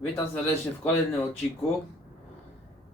Witam serdecznie w kolejnym odcinku.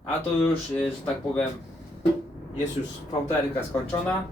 A to już, e, że tak powiem, jest już VTR skończona.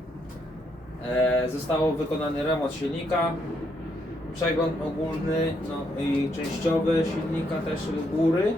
E, zostało wykonany remont silnika, przegląd ogólny no i częściowy silnika też góry.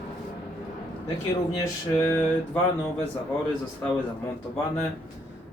Jak i również e, dwa nowe zawory zostały zamontowane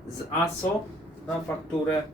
z ASO na fakturę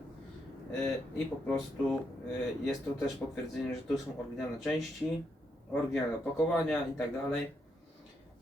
e, i po prostu e, jest to też potwierdzenie, że to są oryginalne części oryginalne opakowania i tak dalej.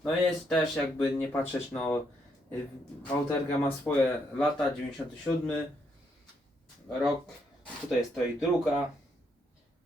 No jest też jakby nie patrzeć, no Wouterga ma swoje lata, 97 rok, tutaj stoi druga,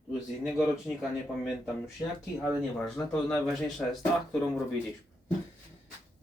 tu z innego rocznika, nie pamiętam już jaki, ale nieważne, to najważniejsza jest ta, którą robiliśmy.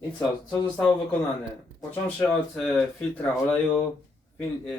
I co, co zostało wykonane? Począwszy od e, filtra oleju, fil, e,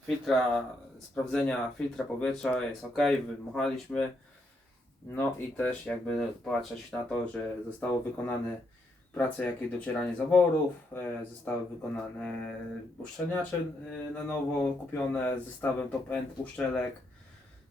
filtra, sprawdzenia filtra powietrza jest ok, wydmuchaliśmy, no i też jakby patrzeć na to, że zostało wykonane prace jakie docieranie zaworów, e, zostały wykonane uszczelniacze e, na nowo kupione zestawem top end uszczelek,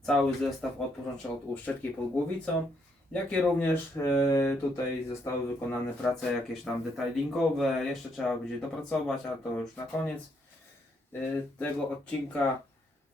cały zestaw od od uszczelki pod głowicą, jak i również e, tutaj zostały wykonane prace jakieś tam detailingowe, jeszcze trzeba będzie dopracować, a to już na koniec tego odcinka.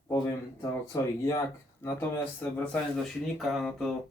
Powiem to co i jak. Natomiast wracając do silnika, no to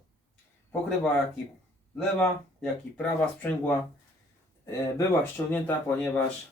pokrywa jak i lewa, jak i prawa sprzęgła e, była ściągnięta, ponieważ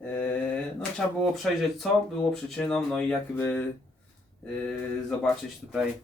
e, no, trzeba było przejrzeć co było przyczyną, no i jakby e, zobaczyć tutaj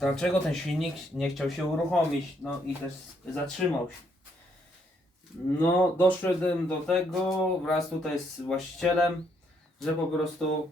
dlaczego ten silnik nie chciał się uruchomić, no i też zatrzymał się. No, doszedłem do tego wraz tutaj z właścicielem, że po prostu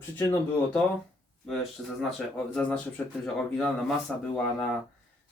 przyczyną było to, bo jeszcze zaznaczę, o- zaznaczę przed tym, że oryginalna masa była na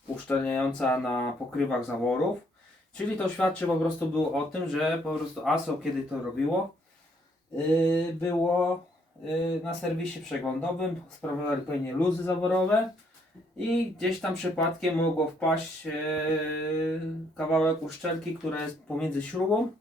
uszczelniająca na pokrywach zaworów, czyli to świadczy po prostu było o tym, że po prostu ASO kiedy to robiło, yy, było yy, na serwisie przeglądowym, sprawdzali pewnie luzy zaworowe i gdzieś tam przypadkiem mogło wpaść yy, kawałek uszczelki, która jest pomiędzy śrubą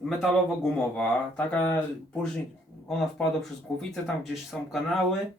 metalowo-gumowa, taka później ona wpadła przez głowicę, tam gdzieś są kanały,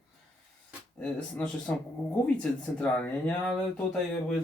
y, znaczy są głowice centralnie, nie, ale tutaj jakby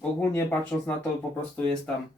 ogólnie patrząc na to po prostu jest tam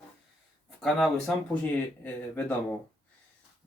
w kanały są, później y, wiadomo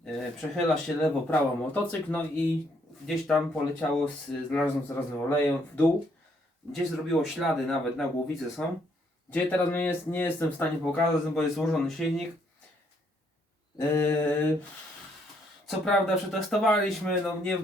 y, przechyla się lewo, prawo motocykl, no i gdzieś tam poleciało z, z olejem w dół, gdzieś zrobiło ślady nawet na głowicy są, gdzie teraz no jest, nie jestem w stanie pokazać, no bo jest złożony silnik, co prawda przetestowaliśmy, no nie,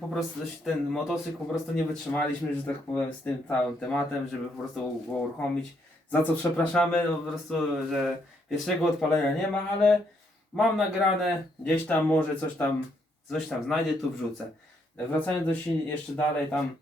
po prostu ten motocykl po prostu nie wytrzymaliśmy, że tak powiem, z tym całym tematem, żeby po prostu go uruchomić. Za co przepraszamy, no po prostu, że pierwszego odpalenia nie ma, ale mam nagrane, gdzieś tam może coś tam, coś tam znajdę, tu wrzucę. Wracając do silnika, jeszcze dalej tam,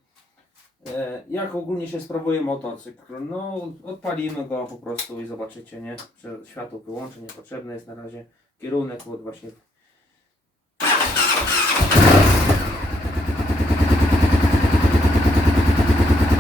e, jak ogólnie się sprawuje motocykl? No, odpalimy go po prostu i zobaczycie, nie? Światło wyłączy, niepotrzebne jest na razie kierunek od właśnie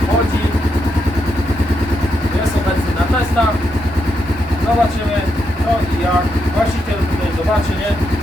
chodzi jest obecny na testach zobaczymy co i jak właściciel tutaj zobaczy nie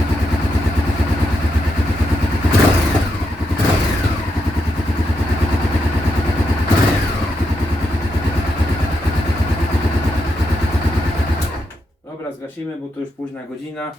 Zgasimy, bo to już późna godzina.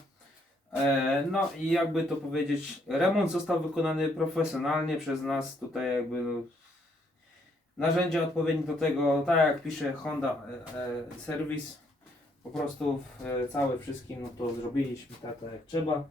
E, no i jakby to powiedzieć, remont został wykonany profesjonalnie przez nas. Tutaj jakby narzędzia odpowiednie do tego, tak jak pisze Honda e, e, Service, po prostu całe wszystkim no to zrobiliśmy tak, tak jak trzeba.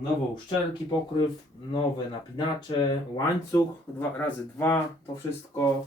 Nowe uszczelki, pokryw, nowe napinacze, łańcuch dwa razy dwa, to wszystko.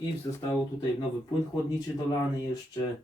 I zostało tutaj nowy płyn chłodniczy dolany jeszcze.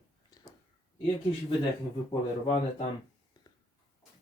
Jakieś wydechy wypolerowane tam.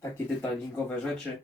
Takie detailingowe rzeczy.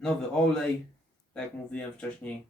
Nowy olej, tak jak mówiłem wcześniej.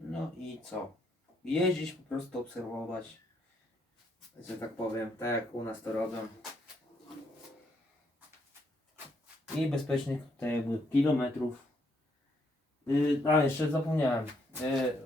No i co? Jeździć, po prostu obserwować. Że tak powiem, tak jak u nas to robią. I bezpiecznych tutaj jakby kilometrów. Yy, a jeszcze zapomniałem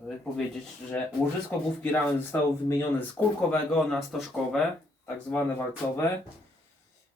yy, powiedzieć, że łożysko główki ramy zostało wymienione z kulkowego na stożkowe tak zwane walcowe.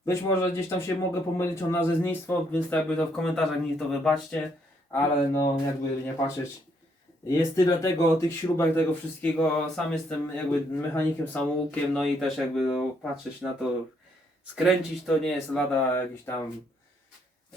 Być może gdzieś tam się mogę pomylić o nazewnictwo, więc tak jakby to w komentarzach mi to wybaczcie, ale no jakby nie patrzeć, Jest tyle tego, tych śrubach, tego wszystkiego. Sam jestem jakby mechanikiem samoukiem, no i też jakby no, patrzeć na to, skręcić to nie jest lada jakieś tam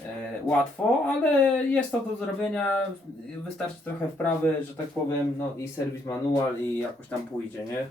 e, łatwo, ale jest to do zrobienia. Wystarczy trochę wprawy, że tak powiem, no i serwis manual i jakoś tam pójdzie, nie?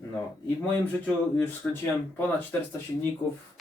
No i w moim życiu już skręciłem ponad 400 silników,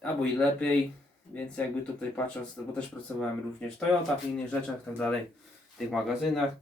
albo i lepiej, więc jakby tutaj patrząc, bo też pracowałem również w Toyota, w innych rzeczach, tak dalej, w tych magazynach.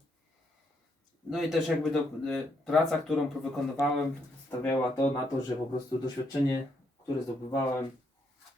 No i też jakby do, y, praca, którą wykonywałem, stawiała to na to, że po prostu doświadczenie, które zdobywałem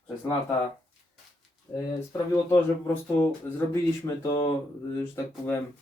przez lata, y, sprawiło to, że po prostu zrobiliśmy to, y, że tak powiem,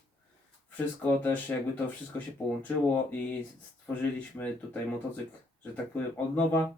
wszystko też jakby to wszystko się połączyło i stworzyliśmy tutaj motocykl, że tak powiem, od nowa.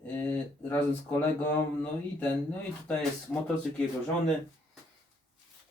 Yy, razem z kolegą, no i ten, no i tutaj jest motocykl jego żony.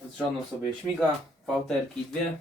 Z żoną sobie śmiga, fałterki dwie.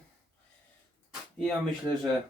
I ja myślę, że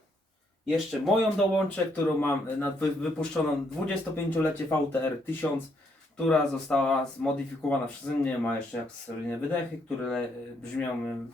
jeszcze moją dołączę, którą mam na wy- wypuszczoną 25-lecie VTR 1000, która została zmodyfikowana przeze mnie, ma jeszcze akcesoryjne wydechy, które brzmią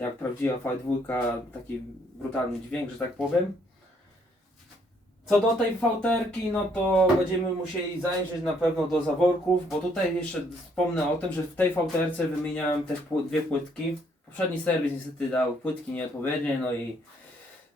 jak prawdziwa V2, taki brutalny dźwięk, że tak powiem. Co do tej VTR-ki, no to będziemy musieli zajrzeć na pewno do zaworków, bo tutaj jeszcze wspomnę o tym, że w tej VTR-ce wymieniałem te dwie płytki. Poprzedni serwis niestety dał płytki nieodpowiednie, no i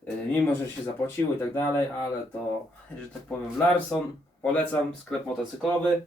y, mimo, że się zapłaciły i tak dalej, ale to, że tak powiem, Larson, polecam, sklep motocyklowy.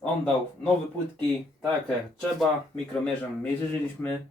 On dał nowe płytki, tak jak trzeba, mikromierzem mierzyliśmy,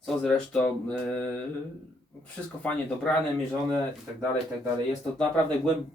co zresztą yy, wszystko fajnie dobrane, mierzone i tak dalej, i tak. Jest to naprawdę głęb,